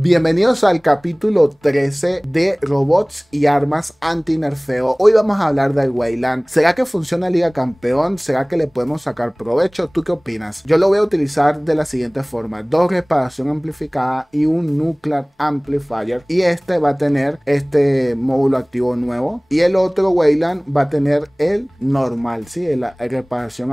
Bienvenidos al capítulo 13 de robots y armas anti-nerfeo. Hoy vamos a hablar del Wayland. ¿Será que funciona Liga Campeón? ¿Será que le podemos sacar provecho? ¿Tú qué opinas? Yo lo voy a utilizar de la siguiente forma. Dos reparación amplificada y un nuclear amplifier. Y este va a tener este módulo activo nuevo. Y el otro Wayland va a tener el normal, ¿sí? La reparación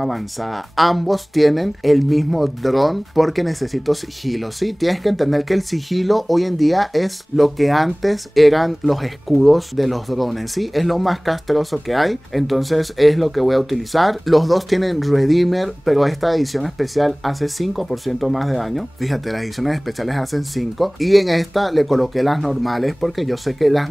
avanzada. Ambos tienen el mismo dron porque necesito sigilo, ¿sí? Tienes que entender que el sigilo hoy en día es lo que antes eran los escudos de los drones, ¿sí? Es lo más castroso que hay, entonces es lo que voy a utilizar. Los dos tienen Redeemer, pero esta edición especial hace 5% más de daño. Fíjate, las ediciones especiales hacen 5 y en esta le coloqué las normales porque yo sé que las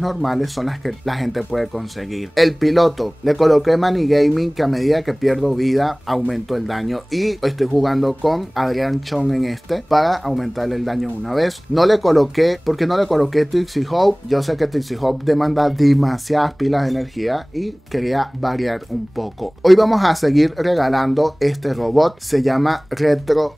normales son las que la gente puede conseguir. El piloto, le coloqué Money Gaming que a medida que pierdo vida aumento el daño y estoy jugando con Adrian Chong en este para aumentar el daño una vez. No le coloqué coloqué, porque no le coloqué Trixie Hope. Yo sé que Trixie Hope demanda demasiadas pilas de energía y quería variar un poco. Hoy vamos a seguir regalando este robot. Se llama Retro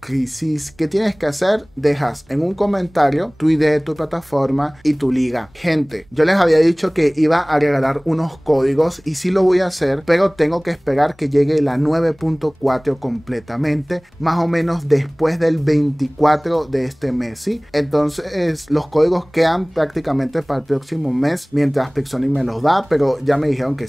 Crisis. ¿Qué tienes que hacer? Dejas en un comentario tu idea de tu plataforma y tu liga. Gente, yo les había dicho que iba a regalar unos códigos y sí lo voy a hacer, pero tengo que esperar que llegue la 9.4 completamente, más o menos después del 24 de este mes, ¿sí? Entonces los códigos quedan prácticamente para el próximo mes mientras Pixonic me los da, pero ya me dijeron que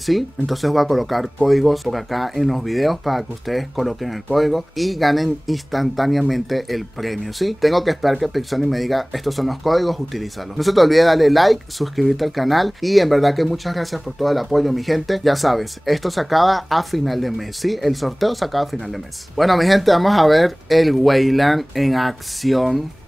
sí. Entonces voy a colocar códigos por acá en los videos para que ustedes coloquen el código y ganen instantáneamente el premio, ¿sí? Tengo que esperar que Pixonic me diga estos son los códigos, utilízalos. No se te olvide darle like, suscribirte al canal y en verdad que muchas gracias por todo el apoyo, mi gente. Ya sabes, esto se acaba a final de mes, ¿sí? El sorteo se acaba a final de mes. Bueno, mi gente, vamos a ver el Wayland en acción.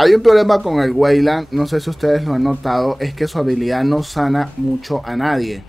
Hay un problema con el Wayland, no sé si ustedes lo han notado, es que su habilidad no sana mucho a nadie.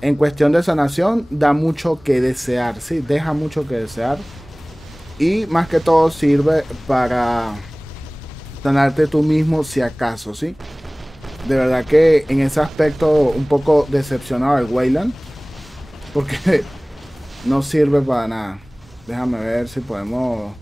En cuestión de sanación, da mucho que desear, sí, deja mucho que desear. Y más que todo sirve para sanarte tú mismo si acaso, sí. De verdad que en ese aspecto un poco decepcionado el Wayland. Porque no sirve para nada. Déjame ver si podemos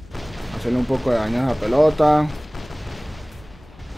hacerle un poco de daño a la pelota.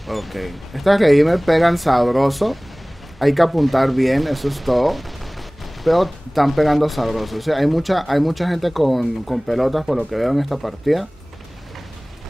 Ok. Estas me pegan sabroso. Hay que apuntar bien, eso es todo. Pero están pegando sabroso. O sea, hay mucha, hay mucha gente con, pelotas por lo que veo en esta partida.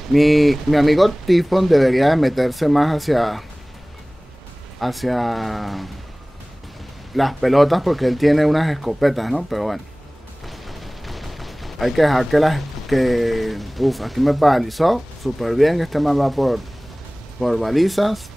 Mi, mi amigo Tifon debería de meterse más hacia... Hacia... Las pelotas porque él tiene unas escopetas, ¿no? Pero bueno. Hay que dejar que las... Que... Uf, aquí me paralizó. Súper bien. Este man va por por balizas.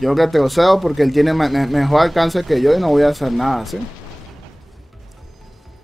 Yo retrocedo porque él tiene mejor alcance que yo y no voy a hacer nada, ¿sí?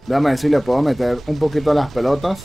Déjame ver le puedo meter un poquito las pelotas.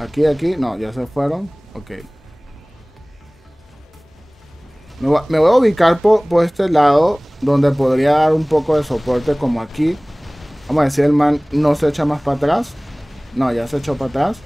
Aquí, aquí. No, ya se fueron. Ok. Me voy, a ubicar por, por, este lado donde podría dar un poco de soporte como aquí. Vamos a decir el man no se echa más para atrás. No, ya se echó para atrás.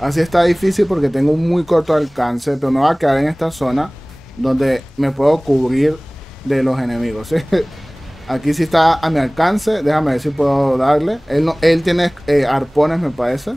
Así está difícil porque tengo un muy corto alcance, pero me voy a quedar en esta zona donde me puedo cubrir de los enemigos. Aquí sí está a mi alcance, déjame ver si puedo darle. Él, no, él tiene eh, arpones, me parece.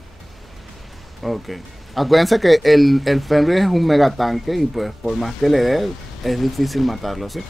Ok. Acuérdense que el, el Fenrir es un mega tanque y pues por más que le dé, es difícil matarlo, ¿sí?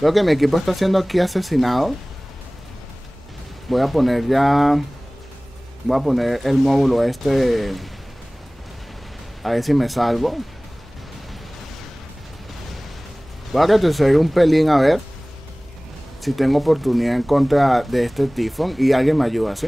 Creo que mi equipo está siendo aquí asesinado. Voy a poner ya... Voy a poner el módulo este a ver si me salvo. Voy a retroceder un pelín a ver si tengo oportunidad en contra de este tifón y alguien me ayuda, ¿sí?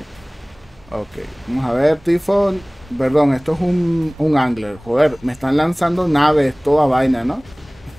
Ok, vamos a ver, tifón. Perdón, esto es un, un angler. Joder, me están lanzando naves, toda vaina, ¿no?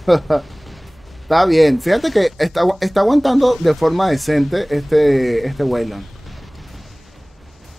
está bien. Fíjate que está, está, aguantando de forma decente este, este Wayland.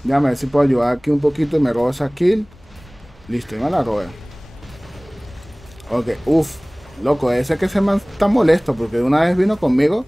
Déjame ver si puedo ayudar aquí un poquito y me robo esa kill. Listo, y me la robé. Ok, uff. Loco, ese que se me está molesto porque una vez vino conmigo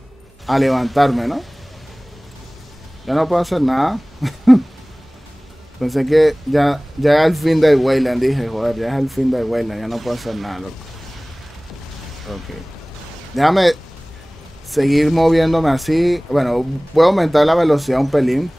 a levantarme, ¿no? Ya no puedo hacer nada. Pensé que ya, ya es el fin del Wayland. Dije, joder, ya es el fin del Wayland. Ya no puedo hacer nada, loco. Ok. Déjame seguir moviéndome así. Bueno, voy a aumentar la velocidad un pelín.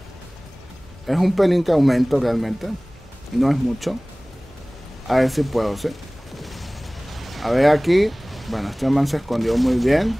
Es un pelín que aumento realmente. No es mucho. A ver si puedo, ¿sí? A ver aquí. Bueno, este man se escondió muy bien.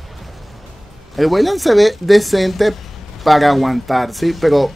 El Wayland se ve decente para aguantar, ¿sí? Pero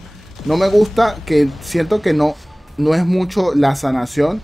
no me gusta que siento que no, no es mucho la sanación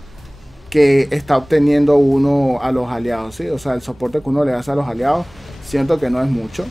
que está obteniendo uno a los aliados, ¿sí? O sea, el soporte que uno le hace a los aliados, siento que no es mucho.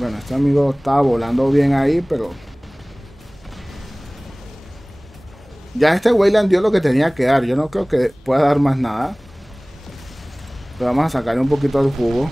Bueno, este amigo estaba volando bien ahí, pero... Ya este Wayland dio lo que tenía que dar. Yo no creo que pueda dar más nada. Pero vamos a sacarle un poquito del jugo.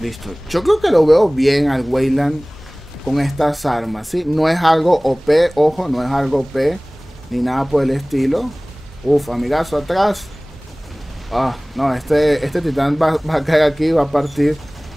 Listo. Yo creo que lo veo bien al Wayland con estas armas, ¿sí? No es algo OP, ojo, no es algo OP, ni nada por el estilo. Uf, amigazo, atrás. Ah, no, este, este titán va, a caer aquí, va a partir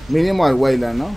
mínimo al Wayland, ¿no?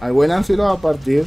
Al Wayland sí lo va a partir.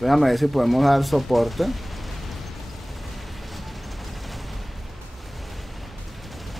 Déjame ver si podemos dar soporte.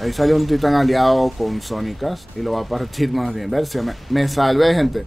Ahí salió un titán aliado con Sónicas y lo va a partir más bien. Ver si me, me salvé, gente.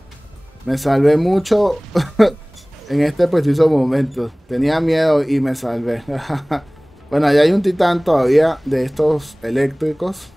Me salvé mucho en este preciso momento. Tenía miedo y me salvé. bueno, ahí hay un titán todavía de estos eléctricos.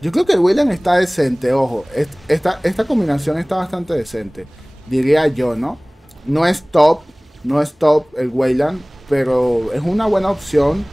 Yo creo que el William está decente, ojo. Esta, esta combinación está bastante decente. Diría yo, ¿no? No es top. No es top el Wayland. Pero es una buena opción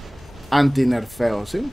anti-nerfeo, ¿sí?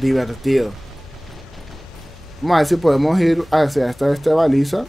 Divertido. Vamos a ver si podemos ir hacia esta, esta baliza.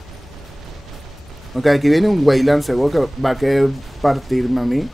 Ok, aquí viene un Wayland, seguro que va a querer partirme a mí.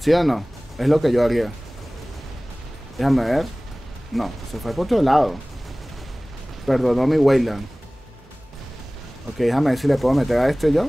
¿Sí o no? Es lo que yo haría. Déjame ver. No, se fue por otro lado. Perdonó mi Wayland. Ok, déjame ver si le puedo meter a este yo.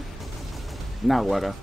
Nahuara.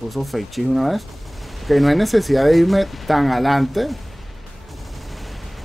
Puso Feichis una vez. Ok, no hay necesidad de irme tan adelante.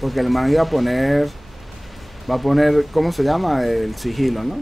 Porque el man iba a poner... Va a poner, ¿cómo se llama? El sigilo, ¿no?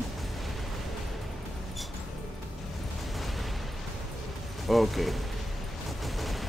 Ok.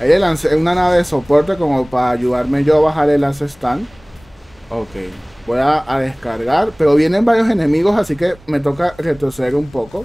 Ahí le lancé una nave de soporte como para ayudarme yo a bajar el lance stand. Ok. Voy a, descargar. Pero vienen varios enemigos, así que me toca retroceder un poco.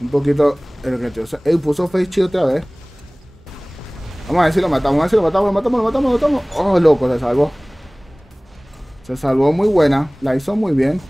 Un poquito el retroceso. Ey, puso face chill otra vez. Vamos a ver si lo matamos, a ver si lo matamos, lo matamos, lo matamos, lo matamos. Oh, loco, se salvó. Se salvó muy buena. La hizo muy bien.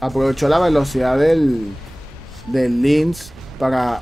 Aprovechó la velocidad del, del Lynx para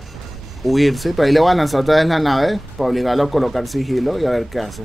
huirse. Pero ahí le voy a lanzar otra vez la nave para obligarlo a colocar sigilo y a ver qué hace.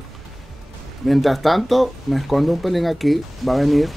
Mientras tanto, me escondo un pelín aquí. Va a venir.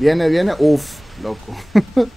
Viene, viene. Uf, loco.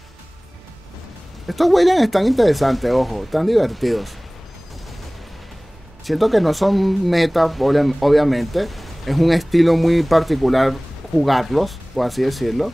Estos Wayland están interesantes, ojo. Están divertidos. Siento que no son metas, obviamente. Es un estilo muy particular jugarlos, por así decirlo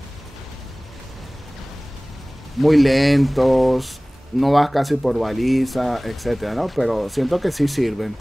muy lentos, no vas casi por baliza, etcétera, ¿no? Pero siento que sí sirven.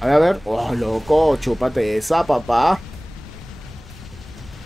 A ver, a ver, oh, loco, chúpate esa, papá.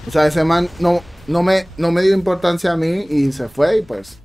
O sea, ese man no, no, me, no me dio importancia a mí y se fue y pues...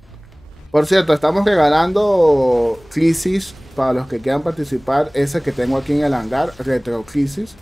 Por cierto, estamos regalando Crisis para los que quieran participar. Ese que tengo aquí en el hangar, Retro Crisis.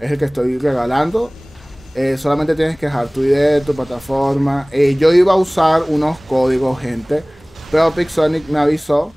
Es el que estoy regalando. Eh, solamente tienes que dejar tu ID, tu plataforma. Eh, yo iba a usar unos códigos, gente. Pero Pixonic me avisó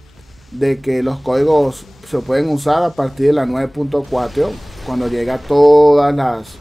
de que los códigos se pueden usar a partir de la 9.4 cuando llega a todas las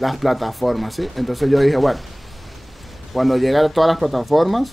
las plataformas, ¿sí? Entonces yo dije, bueno, cuando llegue a todas las plataformas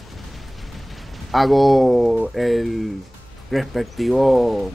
hago el respectivo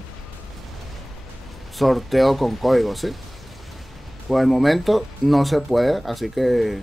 sorteo con códigos, ¿sí? Por el momento no se puede, así que...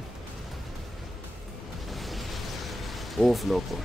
Uf, loco.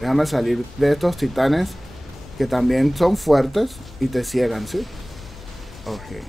Déjame salir de estos titanes que también son fuertes y te ciegan, ¿sí? Ok.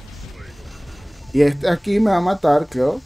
Y este aquí me va a matar, creo.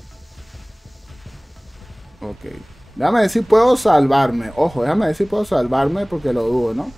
Ok. Déjame si puedo salvarme. Ojo, déjame si puedo salvarme porque lo dudo, ¿no?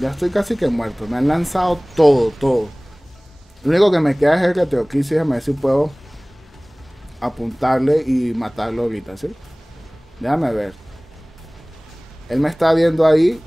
Ya estoy casi que muerto. Me han lanzado todo, todo. Lo único que me queda es el Retrocrisis. Déjame si puedo apuntarle y matarlo ahorita, ¿sí? Déjame ver. Él me está viendo ahí.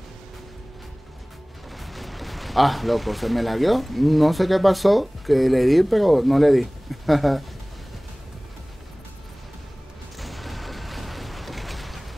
Ah, loco, se me lagueó. No sé qué pasó, que le di, pero no le di.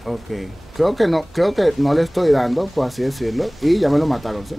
Ok. Creo que no, creo que no le estoy dando, por así decirlo. Y ya me lo mataron, ¿sí?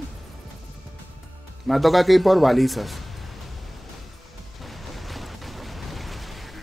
Me toca aquí por balizas.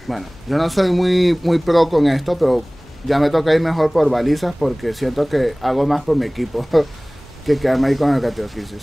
Bueno, yo no soy muy, muy pro con esto, pero ya me toca ir mejor por balizas porque siento que hago más por mi equipo que quedarme ahí con el cateoquisis.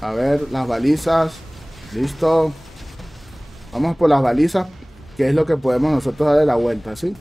A ver, las balizas. Listo. Vamos por las balizas, que es lo que podemos nosotros darle la vuelta, ¿sí?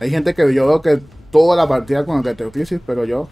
Hay gente que yo veo que toda la partida con el cateoquisis, pero yo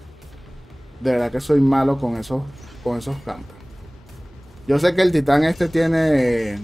de verdad que soy malo con esos, con esos campos. Yo sé que el titán este tiene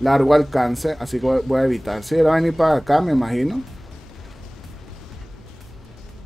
largo alcance, así que voy a evitar. Si sí, va a venir para acá, me imagino.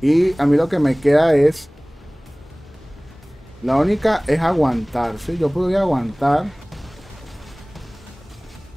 Y a mí lo que me queda es... La única es aguantar, ¿sí? Yo podría aguantar.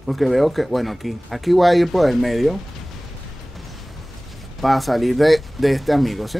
Porque veo que... Bueno, aquí. Aquí voy a ir por el medio. Para salir de, de este amigo, ¿sí?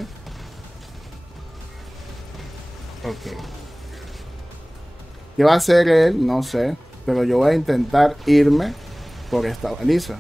Ok. ¿Qué va a hacer él? No sé. Pero yo voy a intentar irme por esta baliza.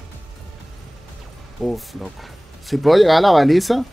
Uf, loco. Si puedo llegar a la baliza.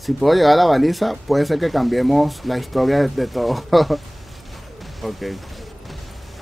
Si puedo llegar a la baliza, puede ser que cambiemos la historia de, todo. ok.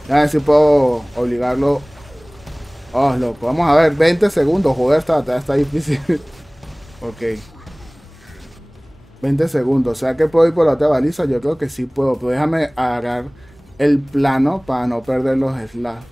A ver si puedo obligarlo. Oh, loco. Vamos a ver. 20 segundos. Joder, está, está difícil. ok. 20 segundos. O sea que puedo ir por la otra baliza. Yo creo que sí puedo. Pero déjame agarrar el plano para no perder los slash.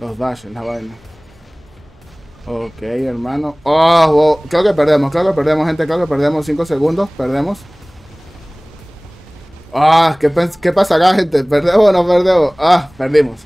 Los dashes, la vaina. Ok, hermano. Oh, creo que perdemos, creo que perdemos, gente. Creo que perdemos 5 segundos. Perdemos. Ah, ¿qué, ¿qué pasará, gente? ¿Perdemos o no perdemos? Ah, perdimos.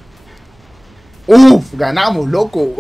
Uf, ganamos, loco.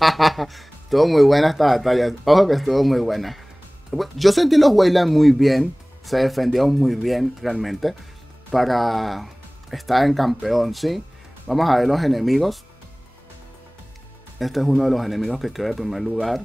estuvo muy buena esta batalla. Ojo que estuvo muy buena. Yo sentí los Wayland muy bien. Se defendieron muy bien, realmente. Para está en campeón, ¿sí? Vamos a ver los enemigos. Este es uno de los enemigos que quedó en primer lugar.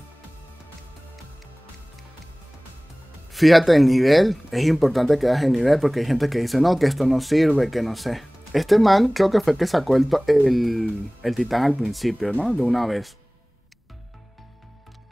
Fíjate el nivel, es importante que das el nivel porque hay gente que dice, no, que esto no sirve, que no sé. Este man creo que fue el que sacó el, el, el titán al principio, ¿no? De una vez.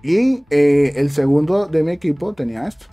Y eh, el segundo de mi equipo tenía esto.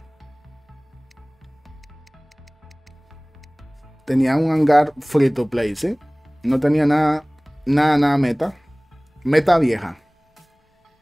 tenía un hangar free to play, ¿sí? No tenía nada, nada, nada meta. Meta vieja.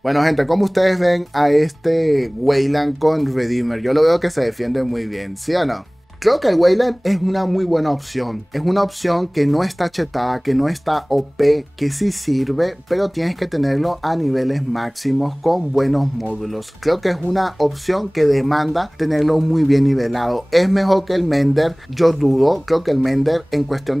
Bueno, gente, como ustedes ven a este Wayland con Redeemer? Yo lo veo que se defiende muy bien, ¿sí o no? Creo que el Wayland es una muy buena opción. Es una opción que no está chetada, que no está OP, que sí sirve, pero tienes que tenerlo a niveles máximos con buenos módulos. Creo que es una opción que demanda tenerlo muy bien nivelado. Es mejor que el Mender, yo dudo. Creo que el Mender en cuestión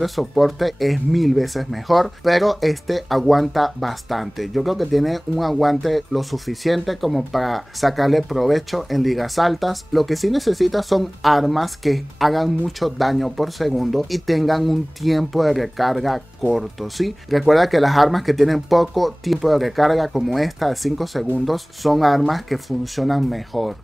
de soporte es mil veces mejor, pero este aguanta bastante. Yo creo que tiene un aguante lo suficiente como para sacarle provecho en ligas altas. Lo que sí necesita son armas que hagan mucho daño por segundo y tengan un tiempo de recarga corto, ¿sí? Recuerda que las armas que tienen poco tiempo de recarga como esta de 5 segundos son armas que funcionan mejor.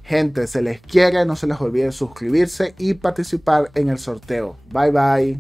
Gente, se les quiere, no se les olvide suscribirse y participar en el sorteo. Bye bye.